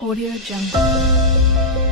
Audio Jungle.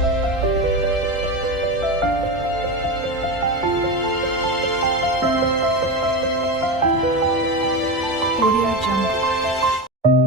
Audio Jungle.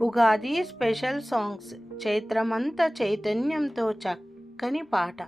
Ugadi special songs చైత్రమంత చైతన్యంతో చక్కని పాట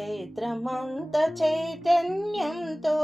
చైత్రమంత చైతన్యంతో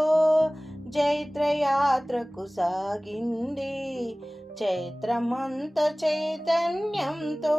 జైత్రయాత్రకు సాగింది. చైత్రమంత చైతన్యంతో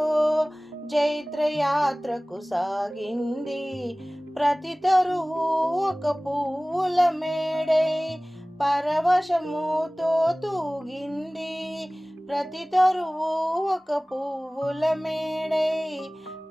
జైత్రయాత్రకు సాగింది. ప్రతి తరువు ఒక పువ్వుల మేడై పరవశముతో తూగింది. ప్రతి తరువు ఒక పువ్వుల మేడై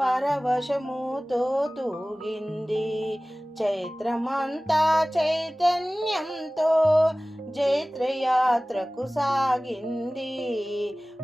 పరవశముతో తూగింది. చైత్రమంతా చైతన్యంతో జైత్రయాత్రకు సాగింది.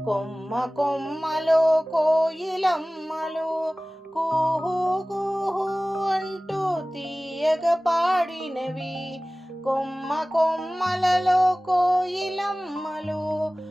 కొమ్మ కొమ్మలో కోయిలమ్మలు కూహు కూహు అంటూ తీయగ పాడినవి. కొమ్మ కొమ్మలలో కోయిలమ్మలు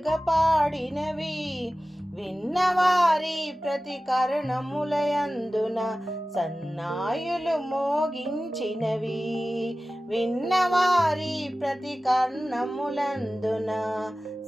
పాడినవి విన్నవారి ప్రతి కరణములయందున సన్నాయులు మోగించినవి. విన్నవారి ప్రతి కర్ణములందున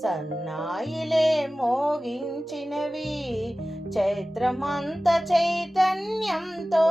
సన్నాయిలే మోగించినవి. చైత్రమంత చైతన్యంతో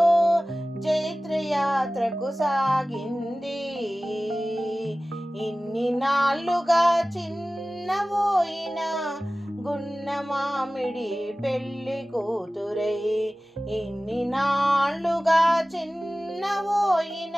చైత్రయాత్రకు సాగింది. ఇన్ని నాళ్ళుగా చిన్న గున్న మామిడి పెళ్ళి కూతురై ఇన్ని నాళ్ళుగా చిన్నబోయిన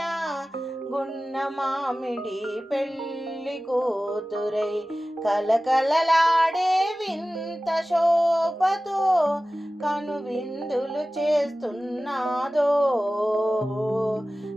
గున్న మామిడి పెళ్ళి కూతురై కలకలలాడే వింత శోభతో కను విందులు చేస్తున్నాదో.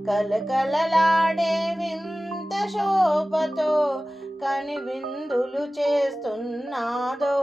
కలకలలాడే వింత శోభతో కని విందులు చేస్తున్నాదో.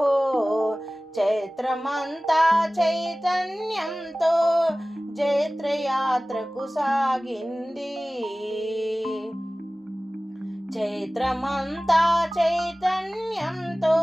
చైత్రమంతా చైతన్యంతో జైత్రయాత్రకు సాగింది. చైత్రమంతా చైతన్యంతో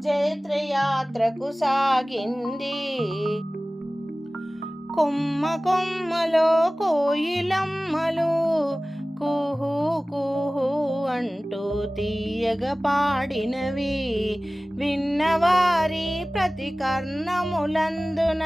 జైత్రయాత్రకు సాగింది. కొమ్మ కొమ్మలో కోయిలమ్మలు కుహు కుహు అంటూ తీయగా పాడినవి. విన్నవారి ప్రతి కర్ణములందున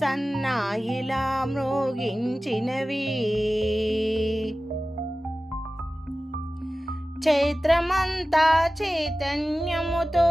సన్నాయిలా మృగించినవి చైత్రమంతా చైతన్యముతో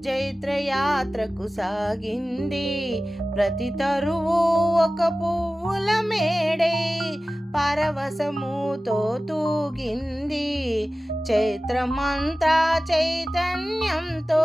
జైత్రయాత్రకు సాగింది. ప్రతి తరువు ఒక పువ్వుల మేడై పరవశముతో తూగింది. చైత్రమంతా చైతన్యంతో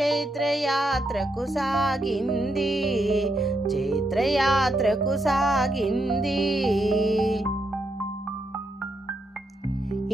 చైత్రయాత్రకు సాగింది. చైత్రయాత్రకు సాగింది.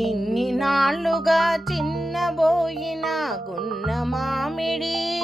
ఇన్ని నాళ్ళుగా చిన్నబోయిన గున్న మామిడి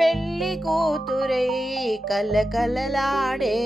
పెళ్ళి కూతురై కలకలలాడే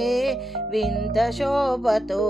వింత శోభతో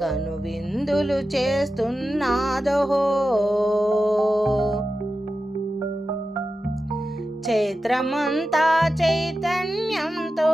కను విందులు చేస్తున్నాదో చైత్రమంతా చైతన్యంతో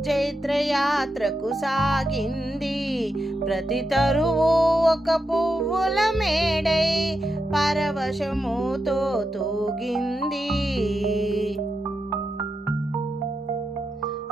చైత్రయాత్రకు సాగింది. ప్రతి తరువు ఒక పువ్వుల మేడై పరవశముతో తూగింది.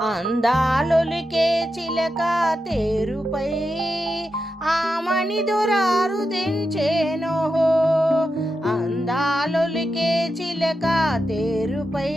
అందాలొలికే చిలక తేరుపై ఆమణి దొరారు దించేనోహో అందాలొలికే చిలక తేరుపై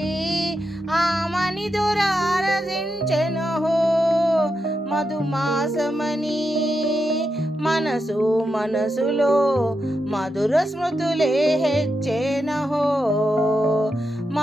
ఆమని దొరారదించెనహో మధుమాసమని మనసు మనసులో మధుర స్మృతులే హెచ్చేనహో.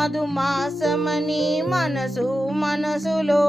మధుమాసమని మనసు మనసులో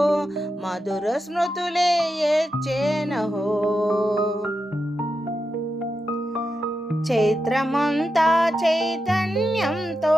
మధుర స్మృతులే హెచ్చేనహో చైత్రమంతా చైతన్యంతో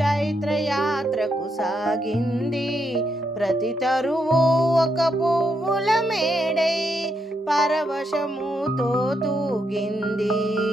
చైత్రయాత్రకు సాగింది ప్రతి తరువు ఒక పువ్వుల మేడై పరవశముతో తూగింది.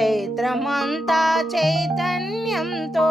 చైత్రమంతా చైతన్యంతో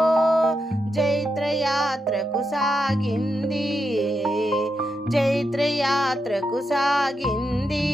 జైత్రయాత్రకు సాగింది. జైత్రయాత్రకు సాగింది.